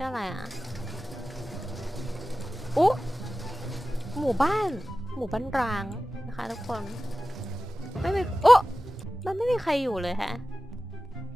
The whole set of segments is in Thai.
นี่อะไรอะอุ๊หมู่บ้าน หมู่บ้านร้างนะคะทุกคน ไม่มีโอ้มันไม่มีใครอยู่เลยฮะ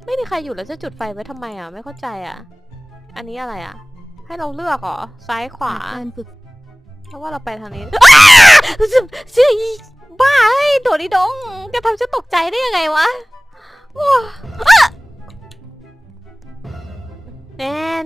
ไม่มีใครอยู่แล้วจะจุดไฟไว้ทำไมอะ ไม่เข้าใจอะ อันนี้อะไรอะ ให้เราเลือกเหรอ ซ้ายขวาการฝึกเพราะว่าเราไปทางนี้เชื่ออีบ้าเฮ้ยโดดอีดงแกทำฉันตกใจได้ยังไงวะโอ้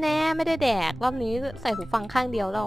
แน่แน่ไม่ได้แดก รอบนี้ใส่หูฟังข้างเดียวเรา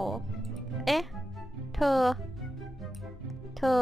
เอ๊ะ เธอ เธอ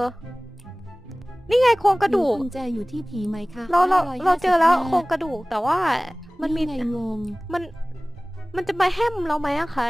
นี่ไงโครงกระดูกกุญแจอยู่ที่ผีไหมคะเราเรา555เราเจอแล้วโครงกระดูกแต่ว่ามันมีไงงงมันมันจะมาแฮมเราไหมอะคะ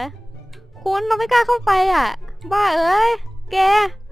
คุณเราไม่กล้าเข้าไปอะบ้าเอ้ยแก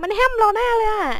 มันแฮมเราแน่เลยอะ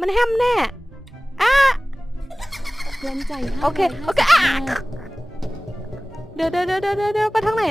มันแฮมแน่กลั้นใจโอเคโอเค555เดี๋ยว เดี๋ยวเดี๋ยวเดี๋ยวเดี๋ยวไปทางไหน